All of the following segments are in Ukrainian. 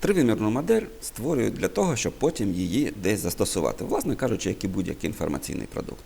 Тривимірну модель створюють для того, щоб потім її десь застосувати, власне кажучи, як і будь-який інформаційний продукт.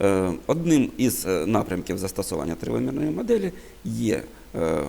Е, Одним із е, напрямків застосування тривимірної моделі є е,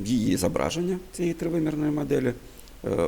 її зображення цієї тривимірної моделі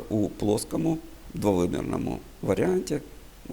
у плоскому двовимірному варіанті,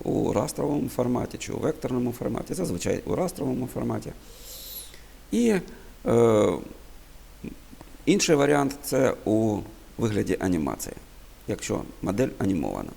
у растровому форматі чи у векторному форматі, зазвичай у растровому форматі. І е, інший варіант це у вигляді анімації, якщо модель анімована.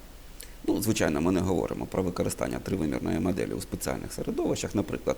Ну, звичайно, ми не говоримо про використання тривимірної моделі у спеціальних середовищах, наприклад,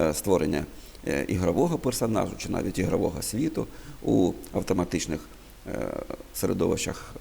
е, створення е, ігрового персонажу чи навіть ігрового світу у автоматичних е, середовищах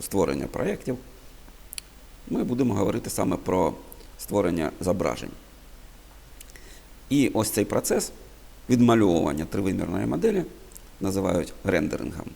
створення проєктів. Ми будемо говорити саме про створення зображень. І ось цей процес відмальовування тривимірної моделі називають рендерингом.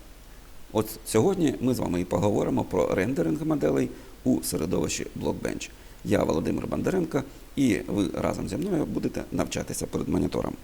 От сьогодні ми з вами і поговоримо про рендеринг моделей у середовищі Blockbench. Я Володимир Бондаренко, і ви разом зі мною будете навчатися перед монітором.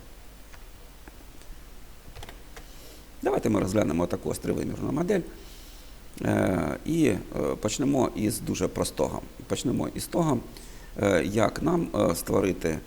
Давайте ми розглянемо таку ось тривимірну модель. Е, І е, почнемо із дуже простого. Почнемо із того, е, як нам створити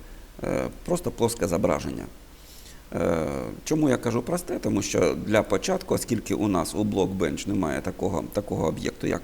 просто плоске зображення. Е, Чому я кажу просте? Тому що для початку, оскільки у нас у Blockbench немає такого, такого об'єкту, як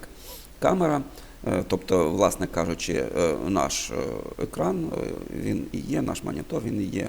камера, е, тобто, власне кажучи, е, наш екран, він і є, наш монітор, він і є,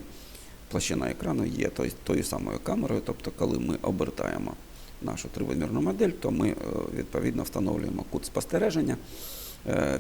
площина екрану є тою, самою камерою, тобто, коли ми обертаємо нашу тривимірну модель, то ми відповідно встановлюємо кут спостереження,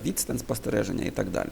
відстань спостереження і так далі.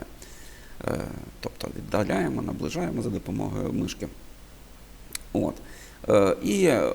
Тобто віддаляємо, наближаємо за допомогою мишки. От. Е, І е,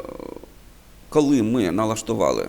коли ми налаштували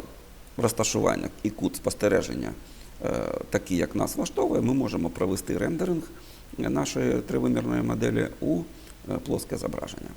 розташування і кут спостереження е, такий, як нас влаштовує, ми можемо провести рендеринг нашої тривимірної моделі у плоске зображення.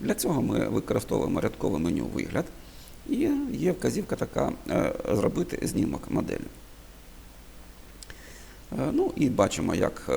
Для цього ми використовуємо рядкове меню вигляд і є вказівка така зробити знімок моделі. Ну і бачимо, як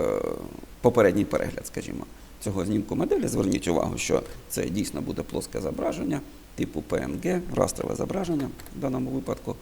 попередній перегляд, скажімо, цього знімку моделі. Зверніть увагу, що це дійсно буде плоске зображення типу PNG, растрове зображення в даному випадку.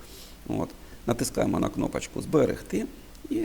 От. Натискаємо на кнопочку Зберегти і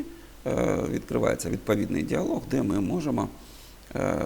е, відкривається відповідний діалог, де ми можемо е,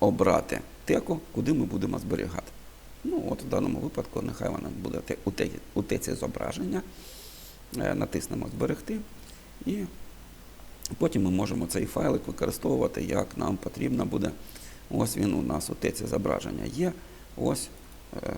обрати теку, куди ми будемо зберігати. Ну, от в даному випадку нехай вона буде у теці зображення. Е, Натиснемо Зберегти і потім ми можемо цей файлик використовувати, як нам потрібно буде. Ось він у нас у теці зображення є. Ось е,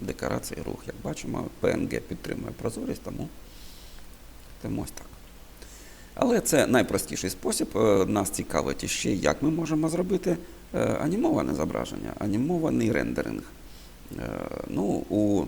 декорації рух. Як бачимо, PNG підтримує прозорість, тому, тому ось так. Але це найпростіший спосіб. Е, Нас цікавить іще, як ми можемо зробити е, анімоване зображення, анімований рендеринг. Е, Ну, у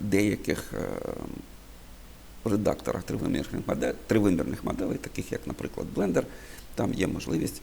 деяких е, редакторах тривимірних моделей, тривимірних моделей, таких як, наприклад, Blender, там є можливість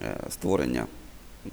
е, створення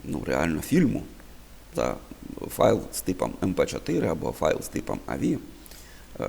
ну, реально фільму за файл з типом MP4 або файл з типом AVI. Е,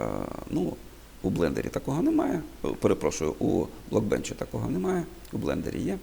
Ну, у блендері такого немає. Перепрошую, у Blockbench такого немає, у блендері є.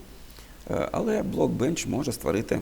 Е, Але Blockbench може створити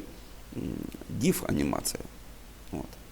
div анімацію.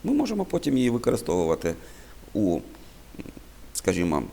Ми можемо потім її використовувати у, скажімо,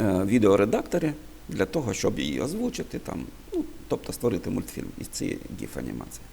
е, відеоредакторі для того, щоб її озвучити, там, ну, тобто створити мультфільм із цієї GIF анімації.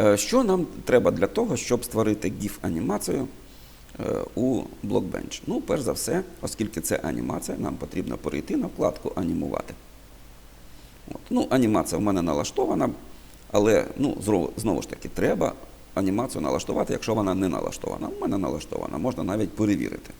Е, Що нам треба для того, щоб створити GIF анімацію е, у Blockbench? Ну, перш за все, оскільки це анімація, нам потрібно перейти на вкладку Анімувати. От. Ну, анімація в мене налаштована, але ну, знову ж таки, треба анімацію налаштувати, якщо вона не налаштована. У мене налаштована, можна навіть перевірити.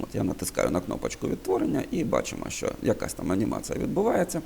От я натискаю на кнопочку відтворення і бачимо, що якась там анімація відбувається.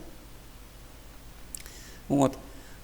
От.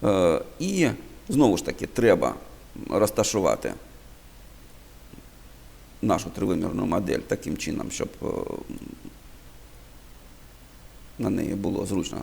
Е, і знову ж таки треба розташувати нашу тривимірну модель таким чином, щоб е, на неї було зручно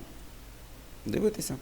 дивитися.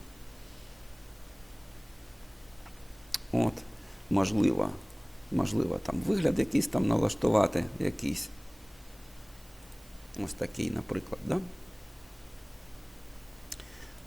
От, можливо, можливо, там вигляд якийсь там налаштувати, якийсь. Ось такий, наприклад. Да?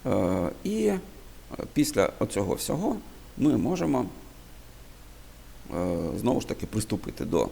Е, і після цього всього ми можемо е, знову ж таки приступити до е,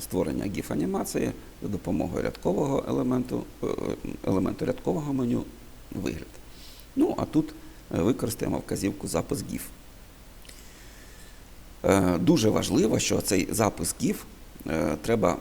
створення GIF-анімації за допомогою рядкового елементу, елементу рядкового меню вигляд. Ну, а тут використаємо вказівку запис GIF. Дуже важливо, що цей запис GIF треба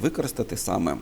використати саме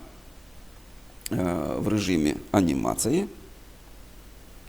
в режимі анімації.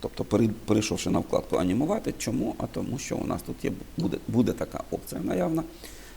Тобто, перей- перейшовши на вкладку анімувати. Чому? А тому, що у нас тут є, буде, буде така опція наявна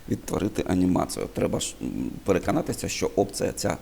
відтворити анімацію. Треба ж переконатися, що опція ця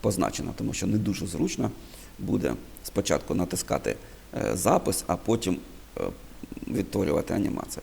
позначена, тому що не дуже зручно буде спочатку натискати е, запис, а потім е, відтворювати анімацію.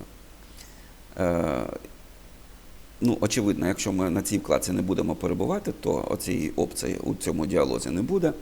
Ну, очевидно, якщо ми на цій вкладці не будемо перебувати, то цієї опції у цьому діалозі не буде.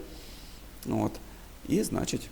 От. І, значить,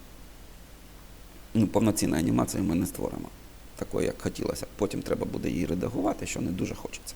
ну, повноцінної анімації ми не створимо, такої, як хотілося. Потім треба буде її редагувати, що не дуже хочеться.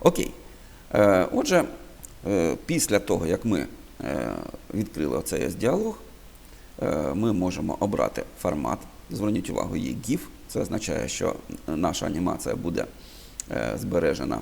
Окей. Е, отже, е, після того, як ми е, відкрили оцей діалог, е, ми можемо обрати формат. Зверніть увагу, є GIF. Це означає, що наша анімація буде збережена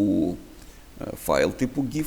у е, файл типу GIF.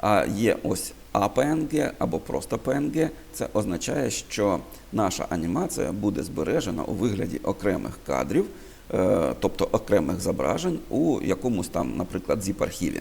А є ось APNG або просто PNG. Це означає, що наша анімація буде збережена у вигляді окремих кадрів, е, тобто окремих зображень у якомусь там, наприклад, zip-архіві.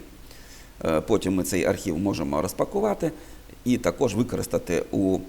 Е, Потім ми цей архів можемо розпакувати і також використати у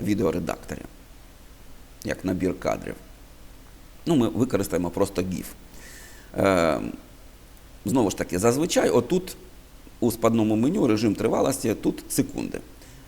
відеоредакторі, як набір кадрів. Ну, ми використаємо просто GIF. Е, Знову ж таки, зазвичай отут у спадному меню режим тривалості тут секунди.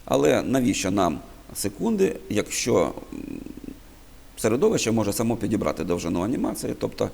Але навіщо нам секунди, якщо середовище може само підібрати довжину анімації, тобто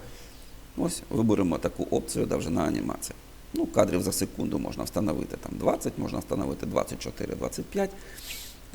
ось виберемо таку опцію довжина анімації. Ну, кадрів за секунду можна встановити там 20, можна встановити 24, 25.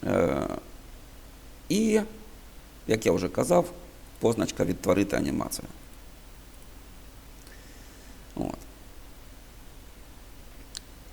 Е, і, як я вже казав, позначка відтворити анімацію. От.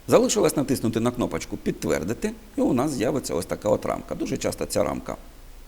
Залишилось натиснути на кнопочку Підтвердити, і у нас з'явиться ось така от рамка. Дуже часто ця рамка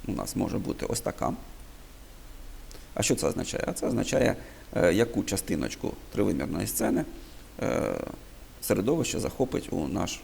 у нас може бути ось така. А що це означає? А це означає, е, яку частиночку тривимірної сцени е, середовище захопить у, наш,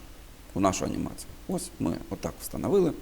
у нашу анімацію. Ось ми отак встановили.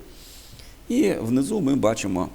І внизу ми бачимо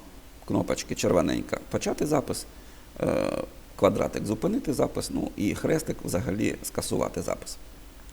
кнопочки червоненька почати запис, е, квадратик зупинити запис, ну і хрестик взагалі скасувати запис.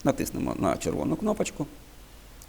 Натиснемо на червону кнопочку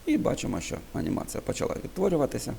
і бачимо, що анімація почала відтворюватися.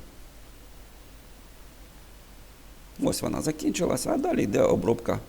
Ось вона закінчилася, а далі йде обробка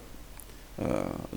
е,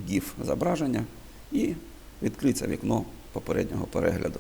GIF зображення і відкриється вікно попереднього перегляду.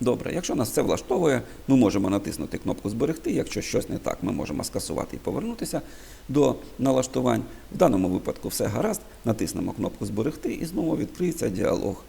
Добре, якщо нас все влаштовує, ми можемо натиснути кнопку Зберегти. Якщо щось не так, ми можемо скасувати і повернутися до налаштувань. В даному випадку все гаразд. Натиснемо кнопку Зберегти і знову відкриється діалог.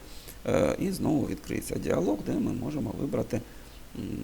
Е, І знову відкриється діалог, де ми можемо вибрати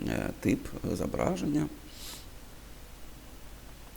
е, тип зображення.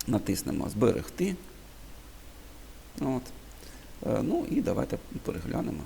Натиснемо Зберегти. От. Е, Ну і давайте переглянемо.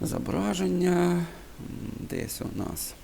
Зображення. Десь у нас.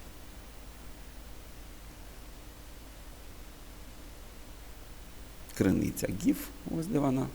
Криниця GIF, ось де вона.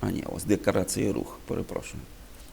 А ні, ось декорації рух, перепрошую.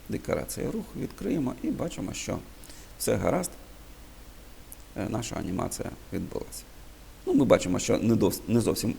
Декорація рух відкриємо і бачимо, що все гаразд. Е, Наша анімація відбулася. Ну, ми бачимо, що не, дов- не зовсім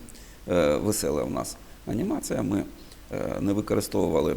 е, весела у нас анімація. Ми е, не використовували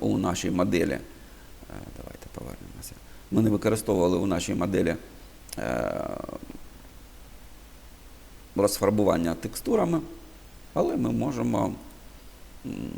у нашій моделі. е, Давайте повернемося. Ми не використовували у нашій моделі е, розфарбування текстурами, але ми можемо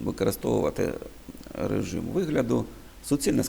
використовувати режим вигляду суцільне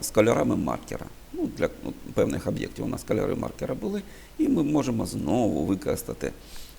з кольорами, маркера. Ну, для ну, певних об'єктів у нас кольори маркера були, і ми можемо знову використати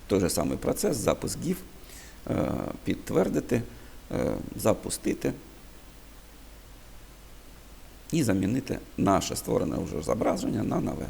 той же самий процес, запис GIF, е, підтвердити, е, запустити і замінити наше створене вже зображення на нове.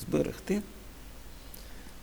Зберегти.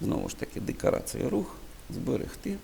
Знову ж таки, декорація рух, зберегти.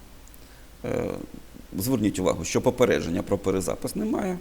Е, Зверніть увагу, що попередження про перезапис немає.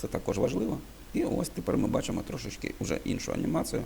Це також важливо. І ось тепер ми бачимо трошечки вже іншу анімацію.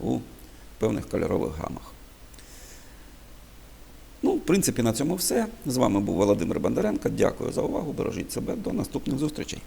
у певних кольорових гамах. Принципі, на цьому все. З вами був Володимир Бондаренко. Дякую за увагу. Бережіть себе. До наступних зустрічей.